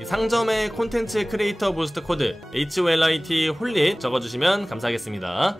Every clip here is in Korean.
이 상점의 콘텐츠 크리에이터 boost 코드 HOLIT 홀릿 적어주시면 감사하겠습니다.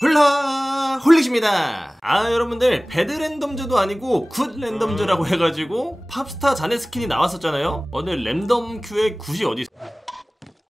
홀라 홀릿입니다. 아 여러분들 bad randoms도 아니고 good randoms라고 해가지고 팝스타 자넷 스킨이 나왔었잖아요. 오늘 random queue의 good이 어디 있어?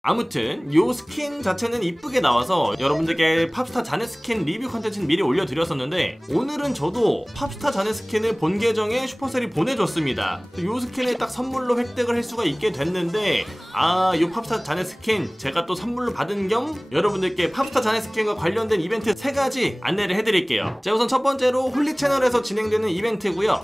아무튼 요 스킨 자체는 이쁘게 나와서 여러분들께 팝스타 자넷 스킨 리뷰 컨텐츠는 미리 올려드렸었는데 오늘은 저도 팝스타 자넷 스킨을 본 계정에 슈퍼셀이 보내줬습니다. 요 스킨을 딱 선물로 획득을 할 수가 있게 됐는데 아 요 팝스타 자넷 스킨 제가 또 선물로 받은 겸 여러분들께 팝스타 자넷 스킨과 관련된 이벤트 세 가지 안내를 해드릴게요. 자 우선 첫 번째로 홀릿 채널에서 진행되는 이벤트고요.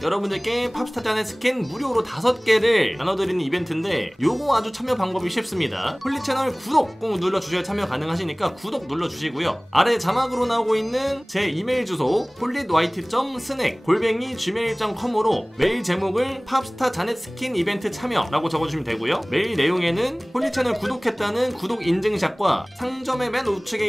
여러분들께 팝스타 자넷 스킨 무료로 다섯 개를 나눠드리는 이벤트인데 요거 아주 참여 방법이 쉽습니다. 홀릿 채널 구독 꼭 눌러주셔야 참여 가능하시니까 구독 눌러주시고요. 아래 자막으로 나오고 있는 제 이메일 주소 홀릿white.snack 골뱅이 gmail.com으로 메일 제목을 팝스타 자넷 스킨 이벤트 참여라고 적어주시면 되고요. 메일 내용에는 홀릿 채널 구독했다는 구독 인증샷과 상점의 맨 우측에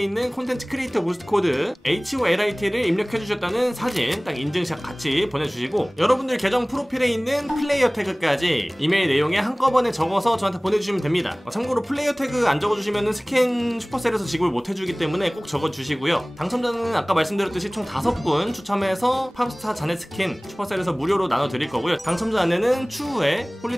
있는 콘텐츠 크리에이터 boost 코드 HOLIT를 입력해주셨다는 사진 딱 인증샷 같이 보내주시고 여러분들 계정 프로필에 있는 플레이어 태그까지 이메일 내용에 한꺼번에 적어서 저한테 보내주시면 됩니다. 어, 참고로 플레이어 태그 안 적어주시면 스킨 슈퍼셀에서 지급을 못 해주기 때문에 꼭 적어주시고요. 당첨자는 아까 말씀드렸듯이 총 5분 추첨해서 팝스타 자넷 스킨 슈퍼셀에서 무료로 나눠드릴 거고요. 당첨자 안내는 추후에 홀릿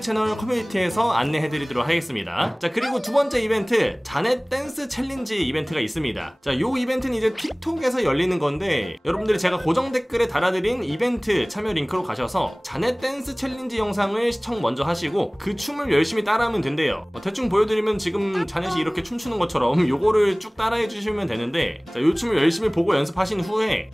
채널 커뮤니티에서 안내해드리도록 하겠습니다. 자 그리고 두 번째 이벤트 자넷 댄스 챌린지 이벤트가 있습니다. 자 요 이벤트는 이제 틱톡에서 열리는 건데 여러분들이 제가 고정 댓글에 달아드린 이벤트 참여 링크로 가셔서 자넷 댄스 챌린지 영상을 시청 먼저 하시고 그 춤을 열심히 따라하면 된대요. 어, 대충 보여드리면 지금 자넷이 이렇게 춤추는 것처럼 요거를 쭉 따라해 주시면 되는데 자, 요 춤을 열심히 보고 연습하신 후에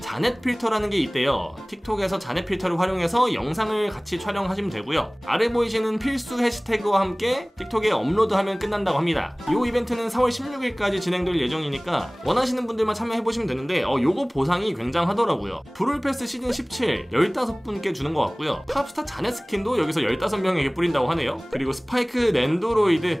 자넷 필터라는 게 있대요. 틱톡에서 자넷 필터를 활용해서 영상을 같이 촬영하시면 되고요. 아래 보이시는 필수 해시태그와 함께 틱톡에 업로드하면 끝난다고 합니다. 이 이벤트는 4월 16일까지 진행될 예정이니까 원하시는 분들만 참여해보시면 되는데 어 요거 보상이 굉장하더라고요. 브롤패스 시즌 17 15분께 주는 것 같고요. 팝스타 자넷 스킨도 여기서 15명에게 뿌린다고 하네요. 그리고 스파이크 넨도로이드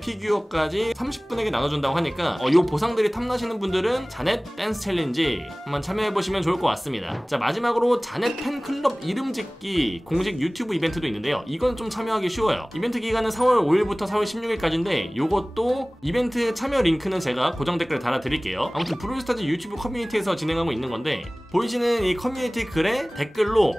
피규어까지 30 분에게 나눠준다고 하니까 어, 요 보상들이 탐나시는 분들은 자넷 댄스 챌린지 한번 참여해보시면 좋을 것 같습니다. 자 마지막으로 자넷 팬클럽 이름 짓기 공식 유튜브 이벤트도 있는데요. 이건 좀 참여하기 쉬워요. 이벤트 기간은 4월 5일부터 4월 16일까지인데 요것도 이벤트 참여 링크는 제가 고정 댓글에 달아드릴게요. 아무튼 브롤스타즈 유튜브 커뮤니티에서 진행하고 있는 건데 보이시는 이 커뮤니티 글에 댓글로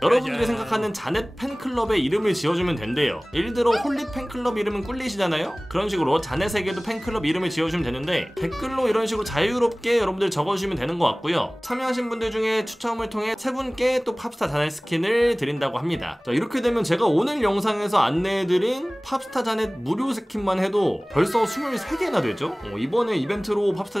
여러분들이 생각하는 자넷 팬클럽의 이름을 지어주면 된대요. 예를 들어 홀릿 팬클럽 이름은 꿀릿이잖아요? 그런 식으로 자넷에게도 팬클럽 이름을 지어주면 되는데 댓글로 이런 식으로 자유롭게 여러분들 적어주시면 되는 것 같고요. 참여하신 분들 중에 추첨을 통해 세 분께 또 팝스타 자넷 스킨을 드린다고 합니다. 자 이렇게 되면 제가 오늘 영상에서 안내해드린 팝스타 자넷 무료 스킨만 해도 벌써 23개나 되죠? 어, 이번에 이벤트로 팝스타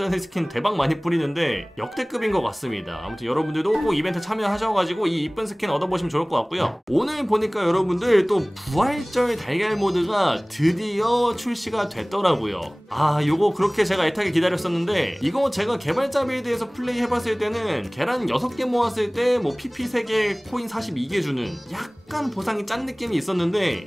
자넷 스킨 대박 많이 뿌리는데 역대급인 것 같습니다. 아무튼 여러분들도 꼭 이벤트 참여하셔가지고 이 이쁜 스킨 얻어보시면 좋을 것 같고요. 오늘 보니까 여러분들 또 부활절 달걀 모드가 드디어 출시가 됐더라고요. 아 요거 그렇게 제가 애타게 기다렸었는데 이거 제가 개발자 build에서 플레이 해봤을 때는 계란 6개 모았을 때 뭐 PP 3개 코인 42개 주는 약간 보상이 짠 느낌이 있었는데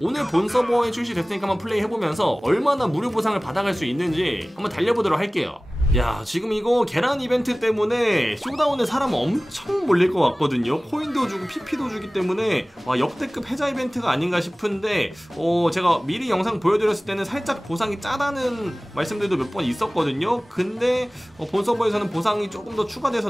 오늘 본 서버에 출시됐으니까 한번 플레이 해보면서 얼마나 무료 보상을 받아갈 수 있는지 한번 달려보도록 할게요 야 지금 이거 계란 이벤트 때문에 쇼다운에 사람 엄청 몰릴 것 같거든요. 코인도 주고 PP도 주기 때문에 와 역대급 해자 이벤트가 아닌가 싶은데 어 제가 미리 영상 보여드렸을 때는 살짝 보상이 짜다는 말씀들도 몇 번 있었거든요. 근데 어, 본 서버에서는 보상이 조금 더 추가돼서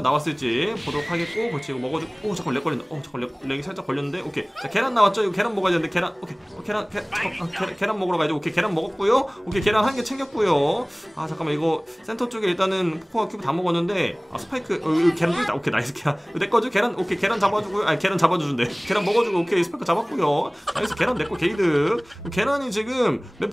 나왔을지 보도록 하겠고 그렇지 이거 먹어주고 오 잠깐 렉 걸린다 어 잠깐 렉, 렉이 살짝 걸렸는데? 오케이. 자 계란 나왔죠? 이거 계란 먹어야 되는데 계란 오케이. 어, 계란 계, 아, 계란 먹으러 가야죠. 오케이 계란 먹었고요. 오케이 계란 한 개 챙겼고요. 아 잠깐만. 이거 센터 쪽에 일단은 파워 큐브 다 먹었는데 아 스파이크 어, 여기 계란 또 있다. 오케이 nice 계란. 이거 내 거죠? 계란? 오케이 계란 잡아주고요 아니 계란 잡아주는데. 계란 먹어주고 오케이 스파이크 잡았고요. nice 계란 내거 개이득. 계란이 지금 맵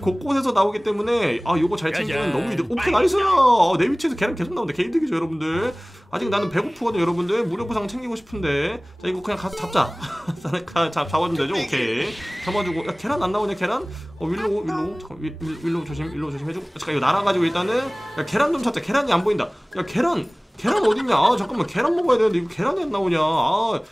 곳곳에서 나오기 때문에 아 요거 잘 챙기면 너무 이득. 오케이 nice 아, 내 위치에서 계란 계속 나오는데 개이득이죠 여러분들 아직 나는 배고프거든 여러분들. 무료 보상 챙기고 싶은데. 자 이거 그냥 가서 잡자. 가, 잡, 잡아주면 되죠? 오케이. 잡아주고. 야 계란 안 나오네 계란? 어 윌로우 윌로우 잠깐 윌, 윌, 윌로우 조심 윌로우 조심 해주고. 잠깐 이거 날아가지고 일단은 야 계란 좀 찾자. 계란이 안 보인다. 야 계란 계란 어딨냐? 아 잠깐만. 계란 먹어야 되는데 이거 계란이 안 나오냐? 아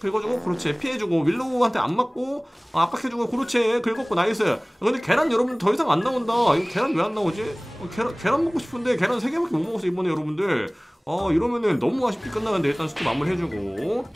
긁어주고 그렇지. 피해주고. 윌로우한테 안 맞고 아, 압박해주고 그렇지. 긁었고 nice. 근데 계란 여러분 더 이상 안 나온다. 이거 계란 왜 안 나오지? 어, 계란 계란 먹고 싶은데 계란 3개밖에 못 먹었어 이번에 여러분들 어 이러면은 너무 아쉽게 끝나는데 일단 스톱 마무리 해주고.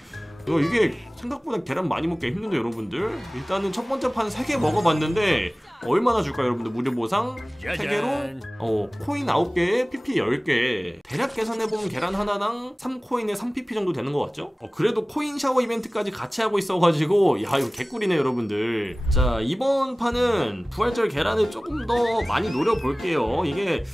어, 이게 생각보다 계란 많이 먹기 힘든데 여러분들? 일단은 첫 번째 판 3개 먹어봤는데 얼마나 줄까요 여러분들? 무료 보상? 3개로? 어 코인 9개에 PP 10개. 대략 계산해보면 계란 하나당 3코인에 3PP 정도 되는 것 같죠? 어, 그래도 코인 샤워 이벤트까지 같이 하고 있어가지고 야 이거 개꿀이네 여러분들. 자 이번 판은 부활절 계란을 조금 더 많이 노려볼게요. 이게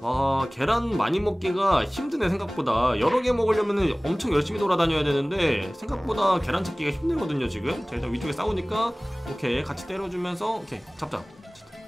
아 계란 많이 먹기가 힘드네 생각보다. 여러 개 먹으려면 엄청 열심히 돌아다녀야 되는데 생각보다 계란 찾기가 힘들거든요 지금. 자 일단 위쪽에 싸우니까 오케이 같이 때려주면서 오케이 잡자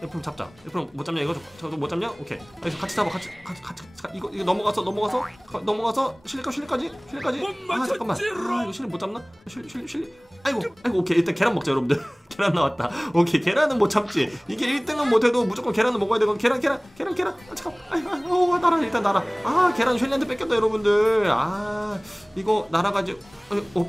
F럼 잡자. F럼 못 잡냐 이거? 저도 못 잡냐? 오케이. 여기서 같이 잡아. 같이 같이 같이 가- 이거 이거 넘어가서 넘어가서 가- 넘어가서 실리까 실리까지 실리까지. 아 잠깐만. 아 이거 실리 못 잡나? 실리 실리. 아이고 아이고 오케이 일단 계란 먹자 여러분들. 계란 나왔다. 오케이 계란은 못 참지. 이게 1등은 못해도 무조건 계란은 먹어야 되고 계란 계란 계란 계란. 아 잠깐. 아이고 날아 일단 날아. 아 계란 쉘리한테 뺏겼다 여러분들. 아 이거 날아가지. 어, 어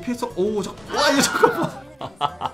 피했어. 오 잠깐. 와 이거 잠깐만.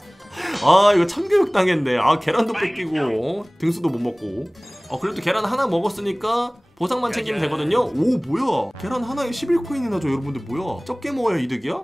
아 이거 참교육 당했네. 아 계란도 뺏기고 어? 등수도 못 먹고. 어 그래도 계란 하나 먹었으니까 보상만 챙기면 되거든요? 오 뭐야? 계란 하나에 11코인이나 줘 여러분들. 뭐야? 적게 먹어야 이득이야?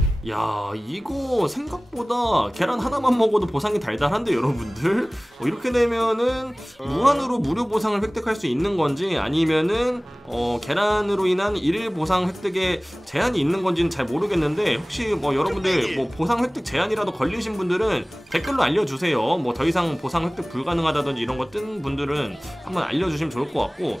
야 이거 생각보다 계란 하나만 먹어도 보상이 달달한데 여러분들? 어, 이렇게 되면은 무한으로 무료 보상을 획득할 수 있는 건지 아니면은 어, 계란으로 인한 일일 보상 획득에 제한이 있는 건지는 잘 모르겠는데 혹시 뭐 여러분들 뭐 보상 획득 제한이라도 걸리신 분들은 댓글로 알려주세요. 뭐 더 이상 보상 획득 불가능하다든지 이런 거 뜬 분들은 한번 알려주시면 좋을 것 같고.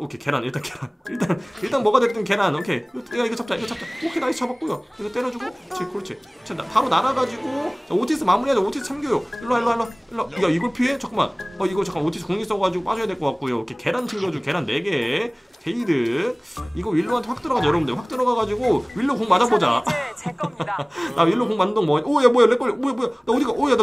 오케이 계란. 일단 계란. 일단 일단 뭐가 됐든 계란. 오케이. 야, 이거 잡자 이거 잡자. 오케이 nice 잡았고요 이거 때려주고 그렇지 그렇지. 자, 나, 바로 날아가지고 자, 오티스 마무리하자. 오티스 참교육. 일로와 일로와 일로와 일로와. 야 이걸 피해? 잠깐만. 어 이거 잠깐 오티스 궁이 써가지고 빠져야 될 것 같고요. 오케이 계란 챙겨줘 계란 4개. 개이득. 이거 윌로한테 확 들어가자 여러분들. 확 들어가가지고 윌로 궁 맞아보자. 제. 나 윌로 공 맞는 동뭐 오야 뭐야 렉걸려. 뭐야 뭐야. 나 어디가? 오야 나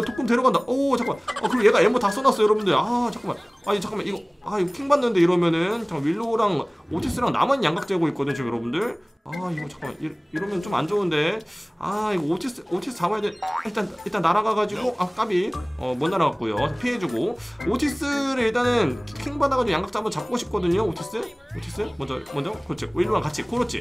독금 데려간다. 오 잠깐만. 어 그리고 얘가 에모 다 써놨어 여러분들. 아 잠깐만. 아니 잠깐만. 이거 아 이거 킹 받는데 이러면은 잠깐 윌로랑 오티스랑 나만 양각 재고 있거든 지금 여러분들. 아 이거 잠깐만. 이, 이러 면 좀 안 좋은데. 아 이거 오티스 오티스 잡아야 돼. 일단 일단 날아가가지고. 아 까비. 어못 날아갔고요. 피해주고. 오티스를 일단은 킹 받아가지고 양각 잡아 잡고 싶거든요 오티스. 오티스? 먼저 먼저? 그렇지. 윌로랑 같이. 그렇지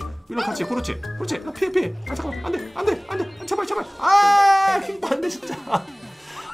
윌로 같이. 그렇지 그렇지 나 피해 피해. 아 잠깐만. 안돼 안돼 안돼. 제발 제발. 아킹 받네 진짜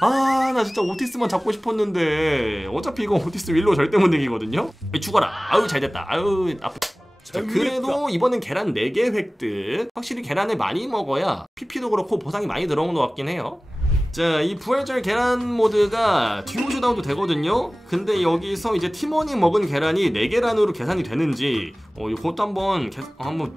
아 나 진짜 오티스만 잡고 싶었는데 어차피 이거 오티스 윌로 절대 못 이기거든요? 죽어라. 아유 잘됐다. 아유 나쁘 자, 그래도 이번엔 계란 4개 획득. 확실히 계란을 많이 먹어야 PP도 그렇고 보상이 많이 들어오는 것 같긴 해요 자, 이 부활절 계란 모드가 듀오 쇼다운도 되거든요. 근데 여기서 이제 팀원이 먹은 계란이 4계란으로 계산이 되는지 어, 이것도 한번 계, 어, 한번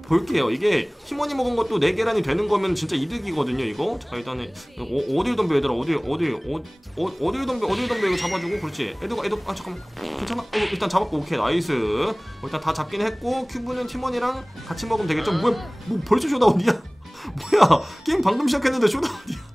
볼게요. 이게 팀원이 먹은 것도 4계란이 되는 거면 진짜 이득이거든요, 이거. 자, 일단은 어, 어딜 덤벼 얘들아. 어딜 어딜 어, 어, 어딜 덤벼 어딜 덤벼 이거 잡아주고 그렇지. 에드가 에드 아 잠깐만. 괜찮아? 어, 일단 잡았고 오케이 nice. 어, 일단 다 잡긴 했고 큐브는 팀원이랑 같이 먹으면 되겠죠. 뭐야? 뭐 벌써 쇼다운이야? 뭐야? 게임 방금 시작했는데 쇼다운이야.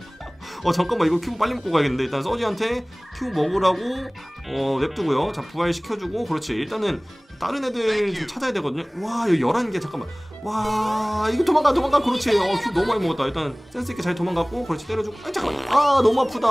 어 잠깐만 이거 큐브 빨리 먹고 가야겠는데. 일단 서지한테 큐브 먹으라고 어 냅두고요. 자 부활 시켜주고 그렇지. 일단은 다른 애들 좀 찾아야 되거든요. 와 여기 11개 잠깐만. 와 이거 도망가 도망가. 그렇지. 어 너무 많이 먹었다. 일단 센스있게 잘 도망갔고 그렇지. 때려주고. 아 잠깐만. 아 너무 아프다.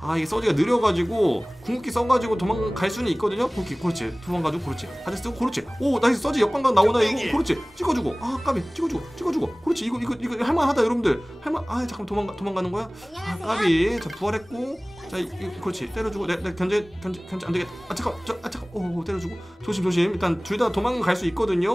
아 이게 서지가 느려가지고 궁극기 써가지고 도망갈 수는 있거든요. 궁극기 그렇지. 도망가지고 그렇지. 하드 쓰고 그렇지. 오 nice 서지. 역방각 나오나 이거? 그렇지. 찍어주고. 아 까비. 찍어주고 찍어주고. 그렇지. 이거 이거 이거 할만하다 여러분들. 할만 아 잠깐 도망가 도망가는 거야? 아 까비. 자 부활했고. 자 이, 이, 그렇지. 때려주고. 내, 내 견제 견제 견제 안 되겠다. 아 잠깐 저 아 잠깐. 오 오, 때려주고. 조심 조심. 일단 둘 다 도망갈 수 있거든요.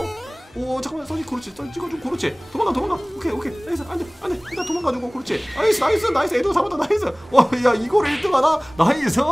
오 잠깐만. 서지 그렇지. 서지 찍어주고 그렇지. 도망가 도망가. 오케이 오케이. nice. 안돼 안돼. 일단 도망가주고. 그렇지. nice nice nice. 에드 잡았다. nice. 와야 이거를 1등 하나? nice! 야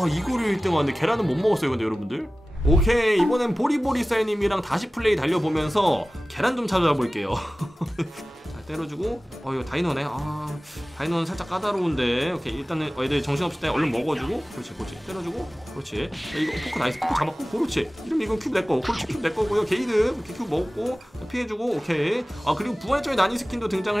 이거를 1등 하는데 계란은 못 먹었어요 근데 여러분들. 오케이. 이번엔 보리보리쌀님이랑 다시 플레이 달려보면서 계란 좀 찾아볼게요. 자 때려주고 어 이거 다이너네. 아 다이너는 살짝 까다로운데. 오케이 일단은 어, 애들 정신없을 때 얼른 먹어주고 그렇지 그렇지. 때려주고 그렇지. 자, 이거 포코 nice 포코 잡았고 그렇지. 이러면 이건 큐브 내거 그렇지 큐브 내 거고요. 개이득 이렇게 큐브 먹었고 피해주고 오케이. 아 그리고 부활절 나니 스킨도 등장을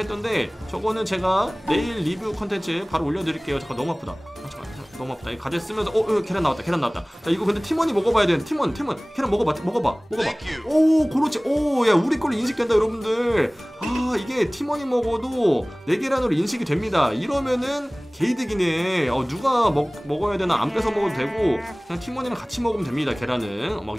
했던데 저거는 제가 내일 리뷰 컨텐츠 바로 올려드릴게요. 잠깐 너무 아프다. 아, 잠깐, 너무. 이 가재 쓰면서 어, 어 계란 나왔다. 계란 나왔다. 자 이거 근데 팀원이 먹어봐야 되는 팀원 팀원 계란 먹어봐 먹어봐 먹어봐. 오 그렇지. 오야 우리 걸로 인식된다 여러분들. 아 이게 팀원이 먹어도 네 계란으로 인식이 됩니다. 이러면은 게이득이네. 어 누가 먹 먹어야 되나 안 뺏어 먹어도 되고 그냥 팀원이랑 같이 먹으면 됩니다. 계란은 막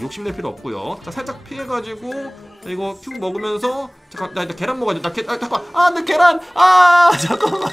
욕심낼 필요 없고요. 자 살짝 피해가지고 자, 이거 큐브 먹으면서 잠깐 나, 나 계란 먹어야 돼. 나 계, 아, 잠깐 아 내 계란 아 잠깐만.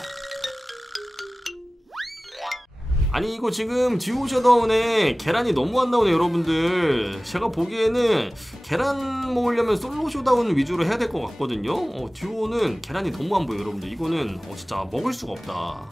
아니 이거 지금 듀오 쇼다운에 계란이 너무 안 나오네 여러분들. 제가 보기에는 계란 먹으려면 솔로 쇼다운 위주로 해야 될 것 같거든요. 어, 듀오는 계란이 너무 안 보여 여러분들. 이거는 어, 진짜 먹을 수가 없다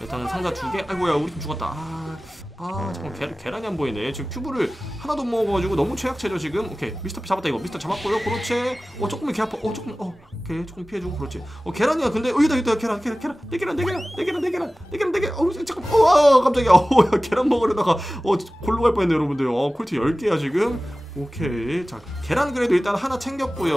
일단은 상자 두 개. 아이고야 우리 팀 죽었다. 아, 아 잠깐 계, 계란이 안 보이네. 지금 큐브를 하나도 못 먹어가지고 너무 최약체죠 지금? 오케이 미스터 피 잡았다 이거. 미스터 잡았고요. 그렇지. 어 조금 개 아파. 어 조금 어 오케이. 조금 피해주고 그렇지. 어 계란이야 근데. 어 여기다 여기다. 계란 계란 계란. 내 계란 내 계란 내 계란 내 계란. 내 계란 내 계란 어 잠깐 어 아, 깜짝이야. 어 야 계란 먹으려다가 어 골로 갈 뻔했네 여러분들. 어 콜트 10 개야 지금 오케이. 자 계란 그래도 일단 하나 챙겼고요.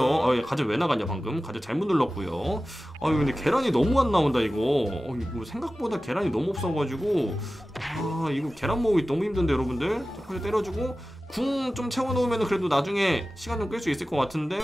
어, 가재 왜 나갔냐 방금? 가재 잘못 눌렀고요. 아 근데 계란이 너무 안 나온다 이거. 어, 이거 생각보다 계란이 너무 없어가지고. 아 이거 계란 먹기 너무 힘든데 여러분들? 자 가재 때려주고 궁 좀 채워놓으면 그래도 나중에 시간 좀 끌 수 있을 것 같은데.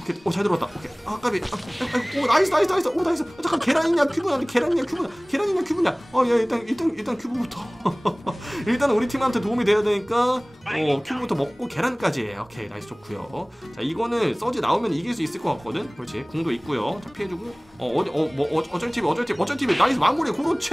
오케이 어 잘 들어왔다. 오케이. 아 까비. 아, 아, 오 나이스 나이스 나이스. 오 나이스. 아, 잠깐 계란이냐 큐브냐? 계란이냐 큐브냐? 계란이냐 큐브냐? 어야 일단 일단 일단 큐브부터. 일단 우리 팀한테 도움이 돼야 되니까 어 큐브부터 먹고 계란까지 오케이 나이스 좋고요. 자 이거는 서지 나오면 이길 수 있을 것 같거든? 그렇지. 궁도 있고요. 자 피해주고. 어 어디 어 뭐 어쩔 TV 어쩔 TV 어쩔 TV 나이스 마무리. 그렇지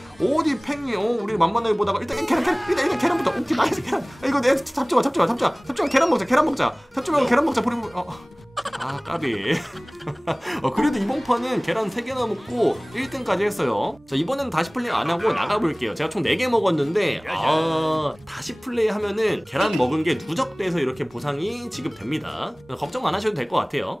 어디 팽이 어 우리 만만하게 보다가 일단 계란 계란. 일단 일단 계란부터. 오케이 나이스 계란. 아, 이거 내 잡지 마 잡지 마 잡지 마 잡지 마 계란 먹자 계란 먹자. 잡지 말고 계란 먹자 버리고 어. 아 까비. 어, 그래도 이번 판은 계란 3개나 먹고 1등까지 했어요. 자 이번엔 다시 플레이 안하고 나가볼게요. 제가 총 4개 먹었는데 아 다시 플레이 하면은 계란 먹은 게 누적돼서 이렇게 보상이 지급됩니다. 걱정 안 하셔도 될 것 같아요.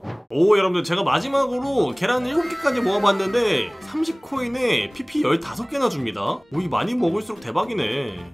오 여러분들 제가 마지막으로 계란 7개까지 모아봤는데 30코인에 PP 15개나 줍니다. 오 이 많이 먹을수록 대박이네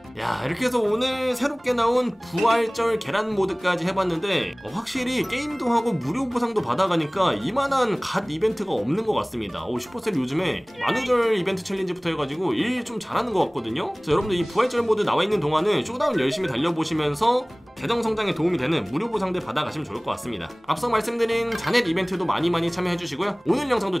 야 이렇게 해서 오늘 새롭게 나온 부활절 계란 모드까지 해봤는데 어, 확실히 게임도 하고 무료 보상도 받아가니까 이만한 갓 이벤트가 없는 것 같습니다. 오 슈퍼셀 요즘에 만우절 이벤트 챌린지부터 해가지고 일 좀 잘하는 것 같거든요? 그래서 여러분들 이 부활절 모드 나와있는 동안은 쇼다운 열심히 달려보시면서 계정 성장에 도움이 되는 무료 보상들 받아가시면 좋을 것 같습니다. 앞서 말씀드린 자넷 이벤트도 많이 많이 참여해주시고요. 오늘 영상도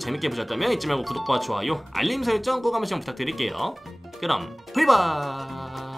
재밌게 보셨다면 잊지 말고 구독과 좋아요 알림 설정 꼭 한 번씩 부탁드릴게요. 그럼 불바